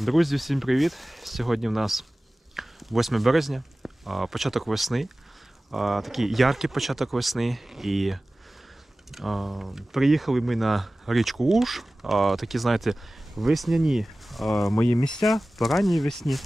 Друзі, всім привіт! Сьогодні в нас 8 березня, початок весни. Такий яркий початок весни. І приїхали ми на річку Уж. Такі, знаєте, весняні мої місця по весні.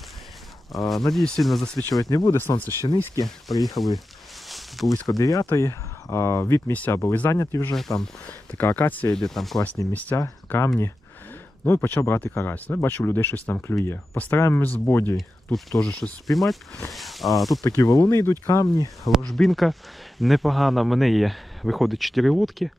Надіюсь, сильно засвічувати не буде, сонце ще низьке. Приїхали близько 9-ї. Віп місця були зайняті вже. Там така акація, де там класні місця, камні. Ну і почав брати карась. Ну, бачу, людей щось там клює. Постараємось з боді тут теж щось спіймати. А, тут такі валуни йдуть, камні, ложбинка непогана. У мене є, виходить 4 лодки.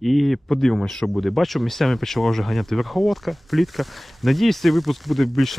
І подивимось, що буде. Бачу, місцями почала вже ганяти верховодка, плітка. Надіюсь, цей випуск буде більш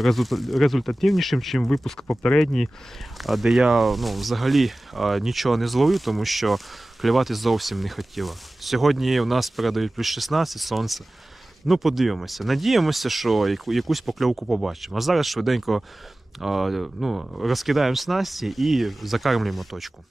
результативнішим, ніж випуск попередній, де я ну, взагалі нічого не зловив, тому що клювати зовсім не хотіло. Сьогодні у нас передають плюс 16 сонце. Ну, подивимося. Надіємося, що якусь покльовку побачимо. А зараз швиденько ну, розкидаємо снасті і закармлюємо точку.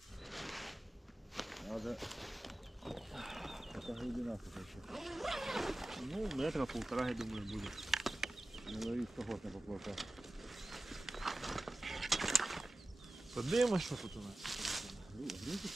Ну, метра полтора, я думаю, буде. Не ловить охотно поплавка. Подивимося, що тут у нас. Грузик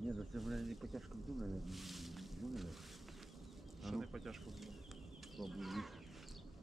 что? Нормальна глибина? Нет, да ты, блядь, не по тяжкому дну, наверное. Ну, наверное. Що не потяжко буде? Что будет?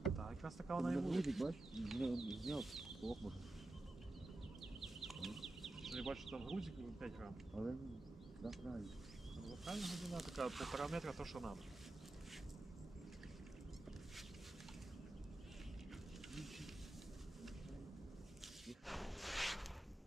Так, якраз така Ну, вона і да, буде. грузик, бачишь? Взял, взял, плохо может. Я бачу, там грузик 5 грам. Але, да, правильно. Локальна глибина така, полтора метра, то що надо.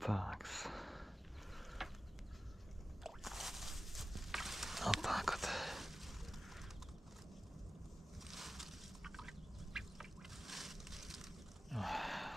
Так.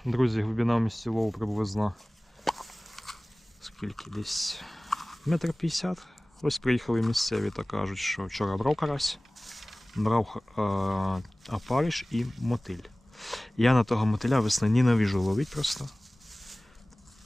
Друзі, глибина в місці лову приблизно скільки десь метр п'ятдесят. Ось приїхали місцеві та кажуть, що вчора брав карась, брав е, опариш і мотиль. Я на того мотиля весна ненавижу ловити просто.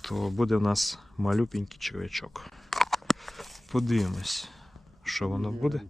То буде в нас малюпенький черв'ячок. Подивимось, що воно буде.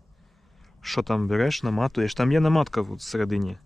Що там береш, наматуєш. Там є наматка от всередині.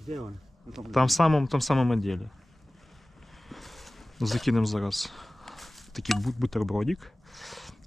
Где он? Ну, там, Там в самому, там в самому ділі. Закинемо зараз такий бу- бутербродик.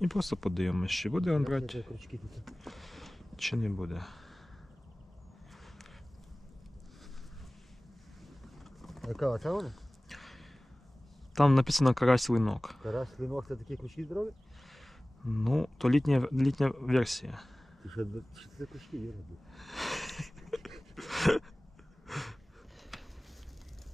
І просто подивимось, чи буде він брати, крючки тут. чи не буде. Яка оця вона? Там написано карась линок. Карась, линок, це такі крючки здорові? Ну, то літня, літня версія. Ти що, що це за крючки є?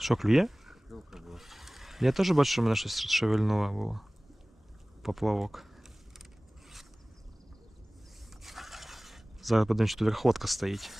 Що, клює? Кльовка була. Я теж бачу, що мене щось шевельнуло було. Поплавок. Зараз подивимось, що тут верховодка стоїть.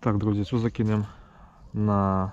Так, друзі, цю закинемо на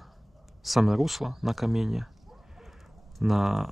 саме русло на каміння. На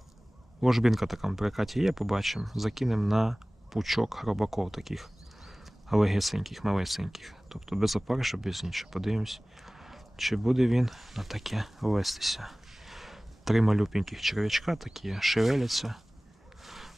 ложбинка така в прикаті є, побачимо. Закинемо на пучок робаков таких легесеньких, малесеньких. Тобто без опариша, без нічого. Подивимось, чи буде він на таке вестися. Три малюпеньких черв'ячка такі шевеляться.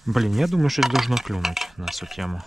Блін, я думаю, щось должно клюнути на цю тему.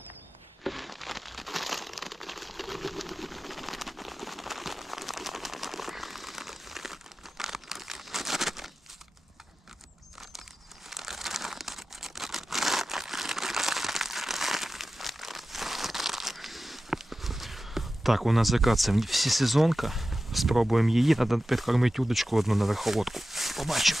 Так, у нас яка це всесезонка. Спробуємо її. Треба підкормити удочку одну на верховодку. Побачимо.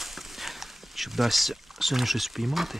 Чи вдасться сьогодні щось піймати.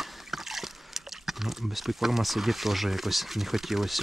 Ну, без прикорма сидіти теж якось не хотілося.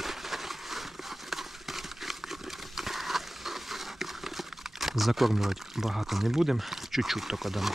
Закормлювати багато не будемо, чуть-чуть тільки дамо.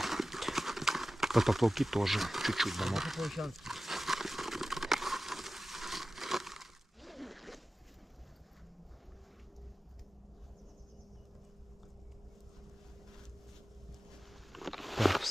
По поплавки теж чуть-чуть дамо.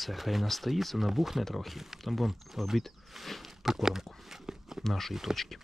Все, хай настоїться, набухне трохи. Там будемо робити прикормку нашої точки.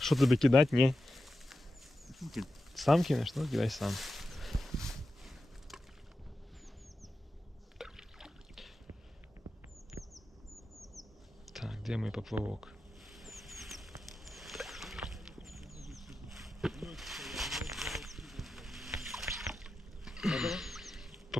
Що тобі кидати? Ні. Сам кинеш? Ну, кидай сам. Так, де мій поплавок?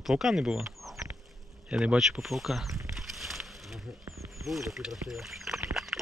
Поплавка не було? Я не бачу поплавка. Був такий я.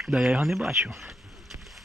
Да, я його не бачу.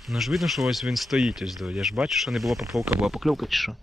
Ну ж видно, що ось він стоїть ось до. Я ж бачу, що не було поплавка, була покльовка чи що.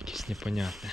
Якийсь непонятний.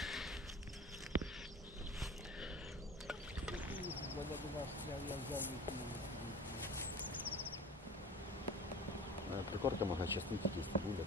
Е, Прикорка могла частинки якісь буде.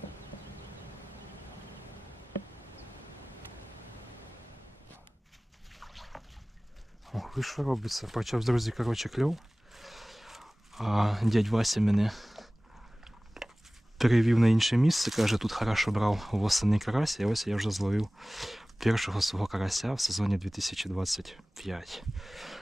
Ох, ви що робиться? Почав, друзі, коротше, кльов. А дядь Вася мене перевів на інше місце, каже, тут хорошо брав восени карась, і ось я вже зловив першого свого карася в сезоні 2025.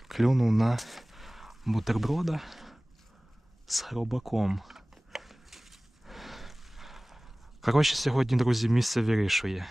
Клюнув на бутерброда з хробаком. Коротше, сьогодні, друзі, місце вирішує.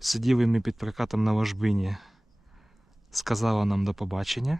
Сиділи ми під прикатом на ложбині сказала нам до побачення.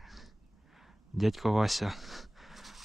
Дядько Вася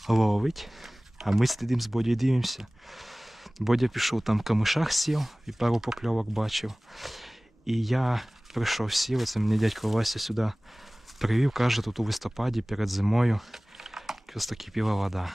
ловить, а ми сидимо з Бодю і дивимося. Бодя пішов там в камишах сів і пару покльовок бачив. І я прийшов сів, це мені дядько Вася сюди привів, каже, тут у листопаді перед зимою просто кипіла вода.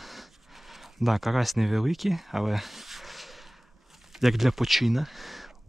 Да, карась невеликий, але як для почина,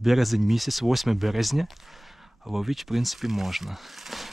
березень місяць, 8 березня, ловити в принципі можна.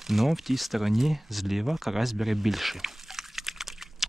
Но в тій стороні зліва карась бере більше.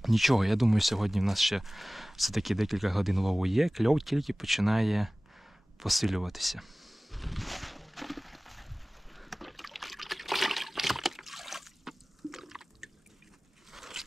Нічого, я думаю, сьогодні в нас ще все-таки декілька годин лову є. Кльов тільки починає посилюватися.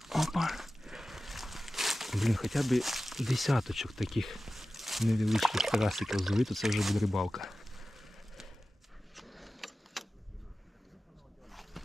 Опа! Блін, хоча б десяточок таких невеличких карасиків зловити, це вже буде рибалка.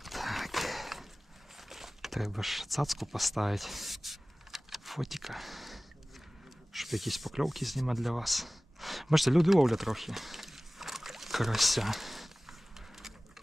Так. Треба ж цацку поставити. Фотіка. Щоб якісь покльовки знімати для вас. Бачите, люди ловлять трохи. Карася.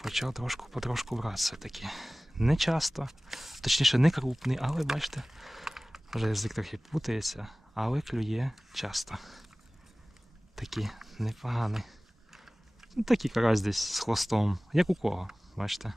Почав трошку потрошку братися таки. Не часто, точніше не крупний, але бачите, вже язик трохи путається, але клює часто. Такий непоганий. Ну, такий карась десь з хвостом, як у кого, бачите.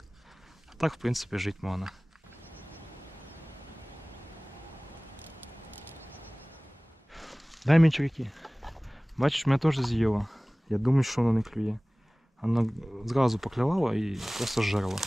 А так, в принципі, жити можна. Дай мені червяки. Бачиш, мене теж з'їло. Я думаю, що воно не клює. Воно зразу поклювало і просто жерло.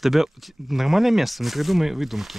Тебе нормальне місце, не придумай видумки.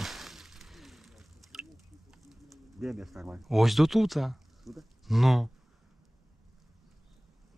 М'ясо нормально? Ось до тута. Туди? Ну.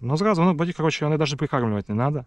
Ну зразу, ну, боді, коротше, вони навіть прикармлювати не треба.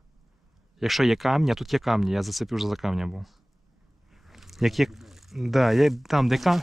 Якщо є камні, а тут є камні, я зацепив вже за камня був. Як є. Да, є там, де камні.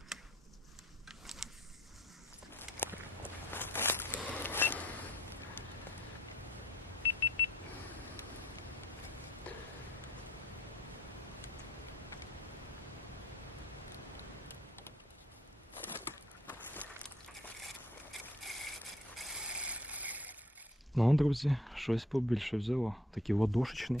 Ну, друзі, щось побільше взяло. Такий ладошечний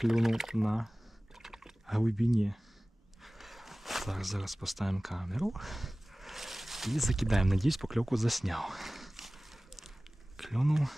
клюнув на глибині. Так, зараз поставимо камеру і закидаємо. Надіюсь, покльовку засняв. Клюнув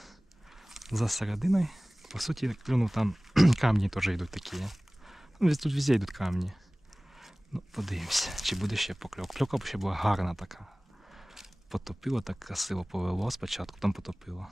за серединою. По суті, клюнув там камні теж йдуть такі. Ну, тут везде йдуть камні. Ну, подивимося, чи буде ще покльовка. Кльовка ще була гарна така. Потопило так красиво повело спочатку, потім потопило.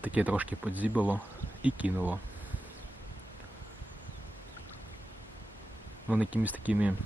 Таке трошки подзібало і кинуло. Вон якимись такими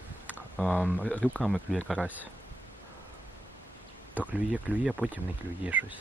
ам, рибками клює карась. То клює, клює, а потім не клює щось.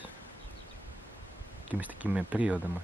Якимись такими періодами.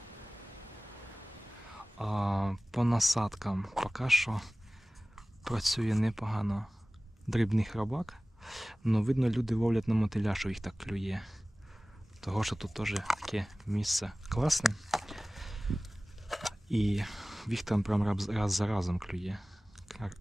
А, по насадкам поки що працює непогано дрібний хробак. Ну, видно, люди ловлять на мотиля, що їх так клює. Того, що тут теж таке місце класне. І їх там прям раз, за разом клює.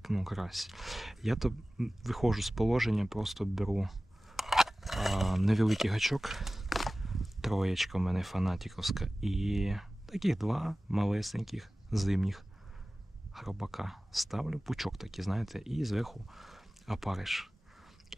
Ну, карась. Я то виходжу з положення, просто беру а, невеликий гачок. Троєчка в мене фанатіковська. І таких два малесеньких зимніх хробака ставлю. Пучок такий, знаєте, і зверху опариш.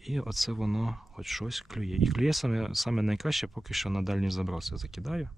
І оце воно хоч щось клює. І клює саме, саме найкраще, поки що на дальні заброси закидаю.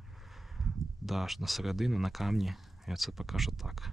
Да, аж на середину, на камні. І оце поки що так.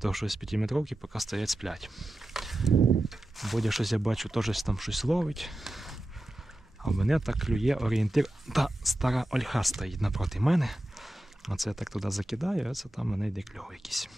То щось 5 метровки поки стоять сплять. Бодя щось я бачу, теж там щось ловить. А в мене так клює орієнтир. Та стара ольха стоїть напроти мене. Оце я так туди закидаю, а це там мене йде кльов якийсь.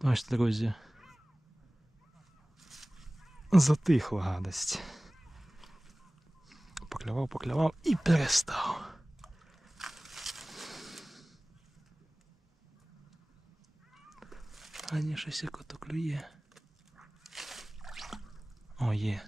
Ось, друзі. Затихла гадость. Поклявав, поклявав і перестав. А ні, щось як ото клює. О, є.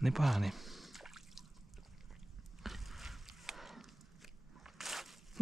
Непоганий.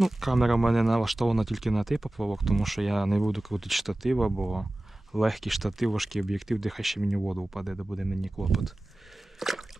Ну, камера в мене налаштована тільки на той поплавок, тому що я не буду крутити штатива, бо легкий штатив, важкий об'єктив, де хай ще мені воду впаде, де буде мені клопот.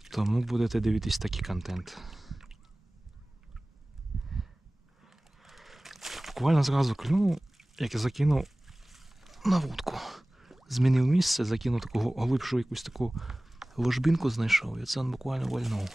Тому будете дивитись такий контент. Буквально зразу клюнув, як я закинув на вудку. Змінив місце, закинув таку глибшу якусь таку ложбинку знайшов, і це буквально вальнув.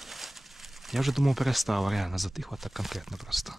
Я вже думав перестав, реально затихло так конкретно просто.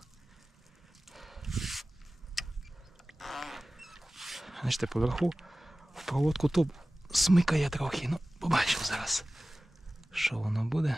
Бачите, поверху в проводку топ смикає трохи. Ну, побачив зараз. Що воно буде?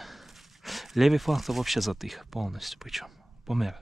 Лівий фланг то взагалі затих повністю причому. Помер.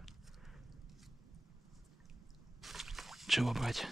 Чого брати?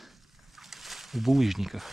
У булижниках.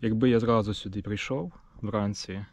Якби я зразу сюди прийшов вранці,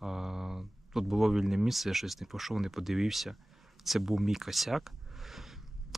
а, тут було вільне місце, я щось не пішов, не подивився. Це був мій косяк.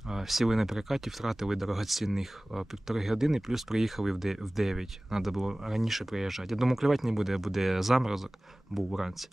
А, Сіли на перекаті, втратили дорогоцінних півтори години, плюс приїхали в 9. Треба було раніше приїжджати. Я думав, клювати не буде, буде заморозок, був вранці.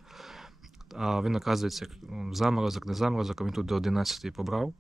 А він, оказується, заморозок, не заморозок, він тут до 11 побрав.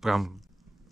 Прям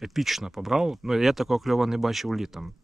епічно побрав. Ну, я такого кльова не бачив літом,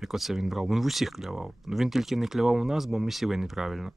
як оце він брав. Він в усіх клював. Ну, Він тільки не клював у нас, бо ми сіли неправильно.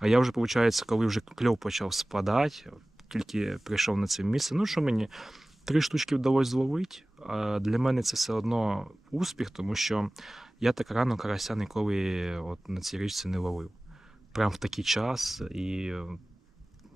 А я вже, виходить, коли вже кльов почав спадати, тільки прийшов на це місце. Ну, що мені три штучки вдалося зловити. Для мене це все одно успіх, тому що я так рано карася ніколи от на цій річці не ловив. Прям в такий час. І е,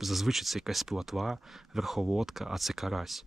зазвичай це якась плотва, верховодка, а це карась.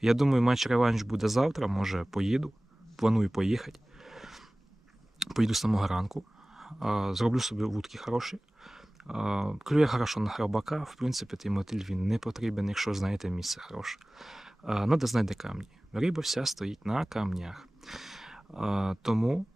Я думаю, матч реванш буде завтра, може поїду. Планую поїхати. Поїду самого ранку. Зроблю собі вудки хороші. Клює хорошо на храбака. В принципі, той мотиль він не потрібен, якщо знаєте місце хороше. Надо знайти де камні. Риба вся стоїть на камнях. Тому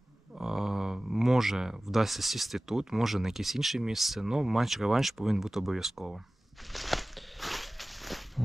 може вдасться сісти тут, може на якесь інше місце, але матч реванш повинен бути обов'язково.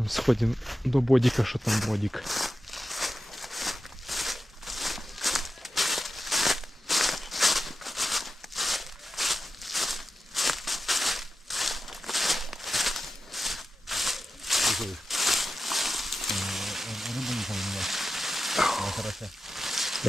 Сходимо до бодіка, що там бодік.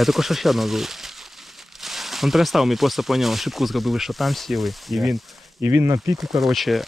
Я тільки ще одного зловив. Він перестав, ми просто по ньому шибку зробили, що там сіли. І Да. він, і він на піку, коротше,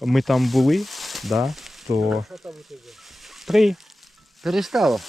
ми там були, да, то три. Перестало.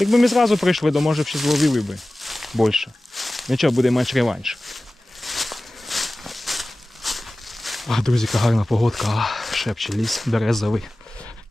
Якби ми зразу прийшли, то може б ще зловили би більше. Нічого, буде матч реванш. А, друзі, яка гарна погодка. А, шепче ліс березовий.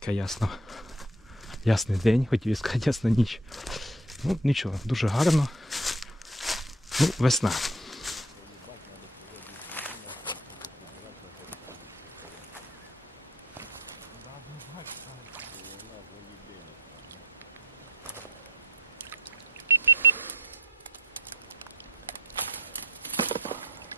Яка ясно. Ясний день, хотів сказати, ясна ніч. Ну, нічого, дуже гарно. Ну, весна.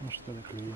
Ну що не клює?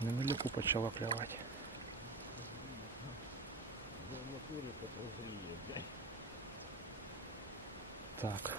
Немалюку почала клювати. Так.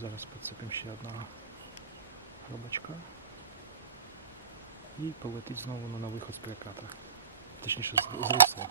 Зараз підсипемо ще одного рибачка. І полетить знову на, на виход з переката. Точніше з, з русла.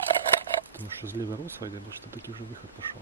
Тому що зліве русло йде, бо що такий вже виход пішов.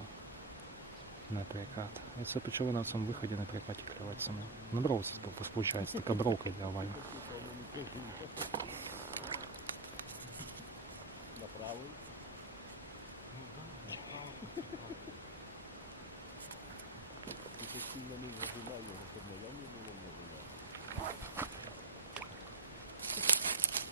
На перекат. І це почали на цьому виході на перекаті клювати саме. На бровці виходить, така бровка йде овальна.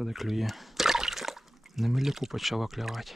Тоді клює? На міляку почала клювати.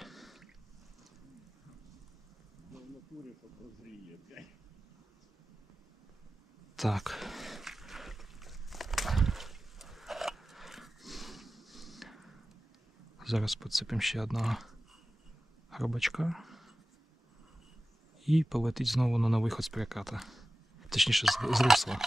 Так. Зараз підсипемо ще одного грабачка. І полетить знову на, на виход з переката. Точніше, з, з русла.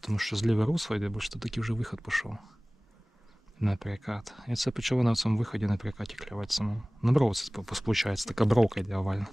Тому що зліве русло йде, бо що такий вже виход пішов на перекат. І це почало на цьому виході на перекаті клювати самому. На бровці виходить, така бровка йде овальна.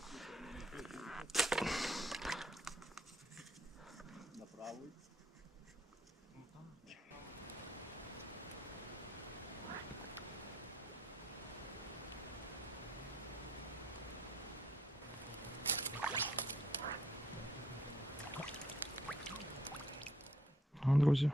Ну, друзі.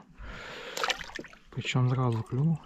Причому зразу клюнув.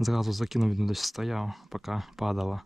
Зразу закинув, видно, десь стояв, поки падала.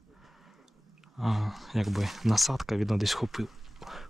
А, якби насадка, видно, десь хопив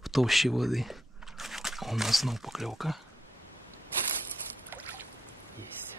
в товщі води. У нас знов покльовка. Єсть.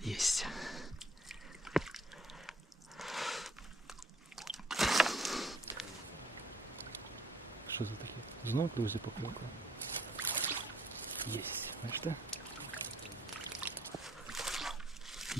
Єсть. Що за таке? Знов, друзі, покльовка. Єсть, бачите?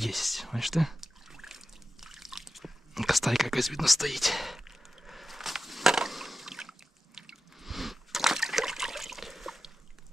Єсть, бачите? Кастайка якась видно стоїть.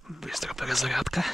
Быстро перезарядка.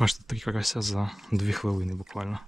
Бачите, три карася за дві хвилини буквально.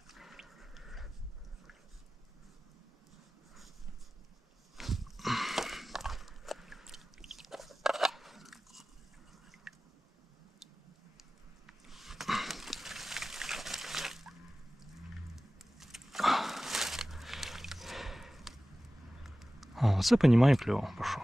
О, це понімаю кльово пішов.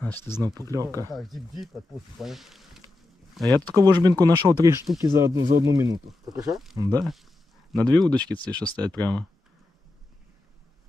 Значить, знов покльовка. Так, дип-дип, отпусти, понял? А я таку ложбинку знайшов три штуки за одну, за одну минуту. Так що? Да. На дві удочки ці, що стоять прямо.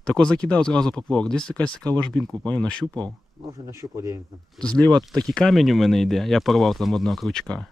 Тако закидав зразу поплавок. Десь якась така ложбинку, поняв, нащупав. Може нащупав я там. Зліва тут такий камінь у мене йде, я порвав там одного крючка.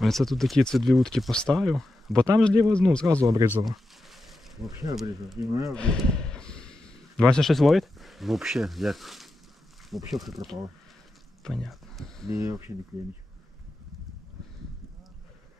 А це тут такі ці дві утки поставив. Бо там зліва ну, зразу обрізало. Вообще обрізав. І мене обрізав. Вася щось ловить? Вообще, як? Вообще все пропало. Понятно. Не, вообще не клеїть.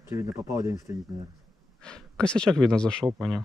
Це видно попав, один стоїть, наверное. Косячок видно зайшов, поняв.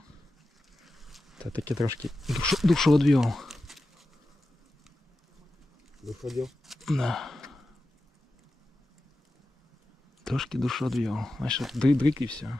Та таки трошки душу, душу одвів. Виходив? Да. Трошки душу одвів. Знаєш, дрик і все.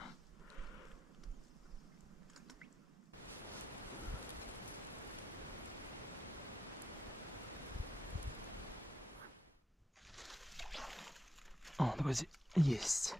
О, друзі, єсть.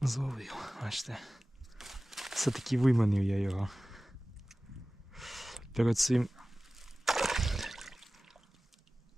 Зловив, бачите. Все-таки виманив я його. Перед цим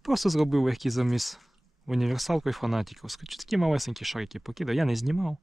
просто зробив легкий заміс універсалкою фанатіковською. Скажу такі малесенькі шарики покидав. Я не знімав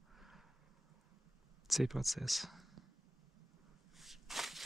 цей процес.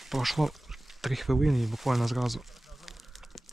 Пройшло 3 хвилини і буквально зразу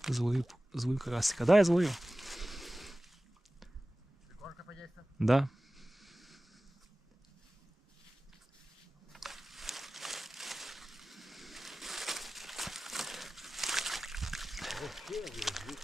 злив, злив карасика. Да, я злив. Да.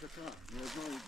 Высота. Ни одной...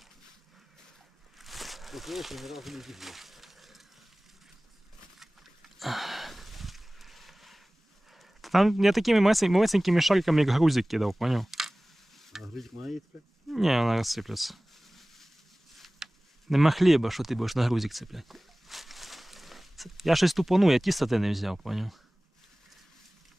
Поклевки ни разу не видно. Там я такими малесенькими шариками, як грузик кидав, поняв? А грудик має така? Ні, вона розсипляться. Нема хліба, що ти будеш на грузик цеплять. Я щось тупону, я тісто те не взяв, поняв?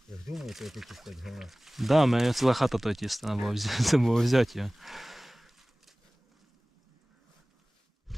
Я ж думаю, то это чисто гора. Да, у мене ціла хата того тіста треба було взяти, це було взяти його.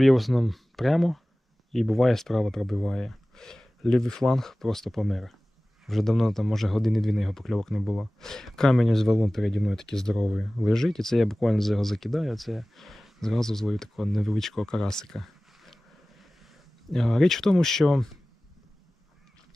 М, Клює в основному прямо і буває справа пробиває. Лівий фланг просто помер. Вже давно там, може, години-дві на його покльовок не було. Камінь ось валун переді мною такий здоровий лежить, і це я буквально з його закидаю, це я зразу зловив такого невеличкого карасика. Річ в тому, що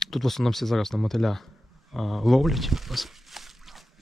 тут в основному всі зараз на мотиля ловлять.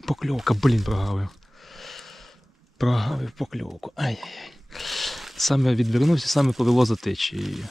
Покльовка, блін, прогавив. Прогавив покльовку. Ай-яй-яй. Сам я відвернувся, саме повело за течією.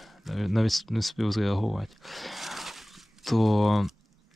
Навіть- не спів зреагувати. То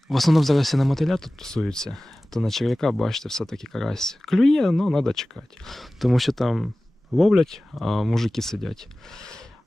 в основному зараз і на мотиля тут тусуються, то на черв'яка, бачите, все-таки карась. Клює, але треба чекати. Тому що там ловлять, а мужики сидять.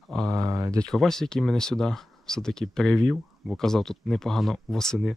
А дядько Вася, який мене сюди все-таки перевів, бо казав, тут непогано восени,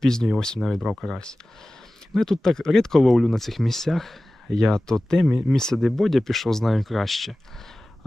пізньої осінь навіть брав карась. Ну я тут так рідко ловлю на цих місцях. Я то те місце, де Бодя пішов, знаю краще.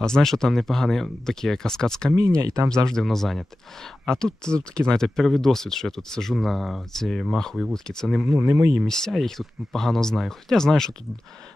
А знаю, що там непоганий таке каскад з каміння, і там завжди воно зайняте. А тут е, такий, знаєте, перший досвід, що я тут сижу на цій маховій вудці. Це не, ну, не мої місця, я їх тут погано знаю. Хоча знаю, що тут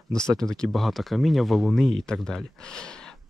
достатньо такі багато каміння, валуни і так далі.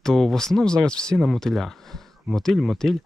То в основному зараз всі на мотиля. Мотиль, мотиль.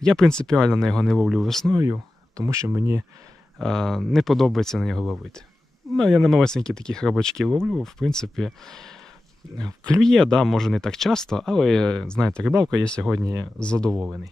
Я принципіально на його не ловлю весною, тому що мені е, не подобається на нього ловити. Ну, я на малесенькі такі храбачки ловлю, в принципі. Клює, да, може не так часто, але знаєте, рибалка я сьогодні задоволений.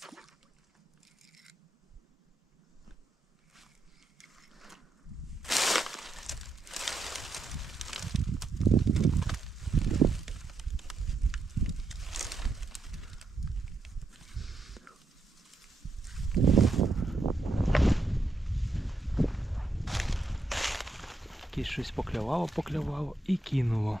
Щось поклявало, поклявало і кинуло.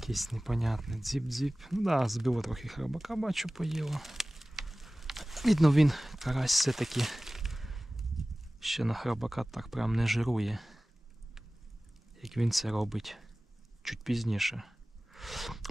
Якийсь непонятний дзіп-дзіп. Ну да, збило трохи храбака, бачу, поїло. Видно, він карась все-таки ще на храбака так прям не жирує. Як він це робить чуть пізніше.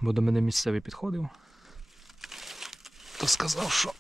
Бо до мене місцевий підходив. То сказав, що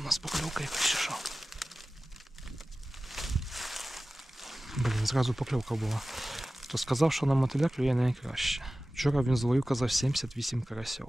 у нас покльовка якась що. Блін, зразу покльовка була. То сказав, що на мотиля клює найкраще. Вчора він зловив, казав 78 карасів.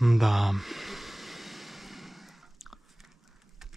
Да.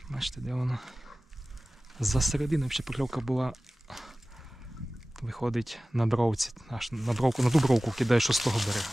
Бачите, де воно? За серединою ще покльовка була. Виходить на бровці. Аж на бровку, на ту бровку кидає шостого берега.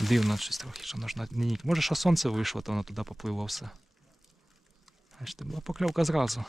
Дивно щось трохи, що воно ж на не. Може, що сонце вийшло, то воно туди попливло все. Бачите, була покльовка зразу.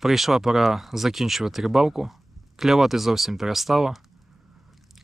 Прийшла пора закінчувати рибалку. Клявати зовсім перестало.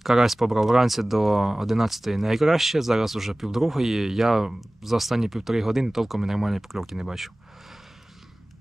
Карась побрав вранці до 11 найкраще, зараз уже півдругої. Я за останні півтори години толком і нормальної покльовки не бачив.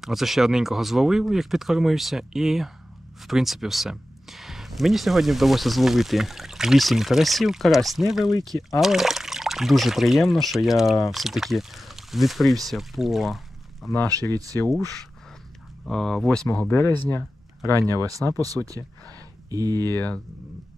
Оце ще одненького зловив, як підкормився, і в принципі все. Мені сьогодні вдалося зловити 8 карасів. Карась невеликий, але дуже приємно, що я все-таки відкрився по нашій річці Уж 8 березня, рання весна, по суті. І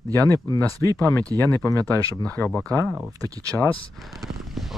я не, на своїй пам'яті я не пам'ятаю, щоб на храбака в такий час е,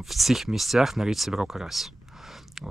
в цих місцях на річці брав карась.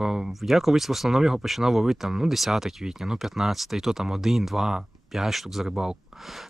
Е, Я колись в основному його починав ловити там, ну, 10 квітня, ну 15, і то там 1, 2, 5 штук за рибалку.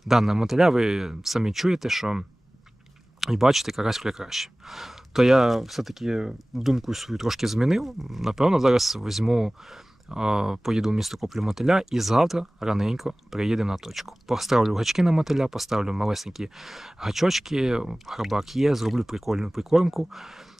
Дана мотиля, ви самі чуєте, що і бачите, карась клює краще. То я все-таки думку свою трошки змінив. Напевно, зараз візьму, е, поїду в місто куплю мотиля і завтра раненько приїдемо на точку. Поставлю гачки на мотиля, поставлю малесенькі гачочки, храбак є, зроблю прикольну прикормку.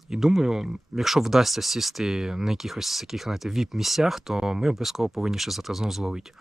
І думаю, якщо вдасться сісти на якихось таких, знаєте, віп місцях, то ми обов'язково повинні ще завтра знову зловити.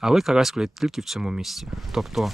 Але карась клює тільки в цьому місці. Тобто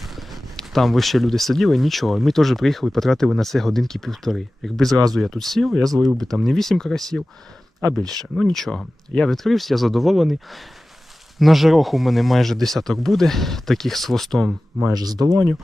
там вище люди сиділи, нічого. Ми теж приїхали, потратили на це годинки півтори. Якби зразу я тут сів, я зловив би там не 8 карасів, а більше. Ну нічого. Я відкрився, я задоволений. На жарох у мене майже десяток буде, таких з хвостом майже з долоню.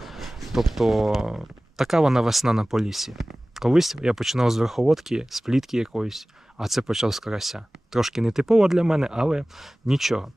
Тобто така вона весна на полісі. Колись я починав з верховодки, з плітки якоїсь, а це почав з карася. Трошки нетипово для мене, але нічого.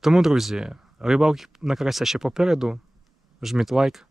Тому, друзі, рибалки на карася ще попереду. Жміть лайк,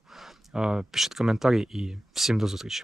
пишіть коментарі і всім до зустрічі.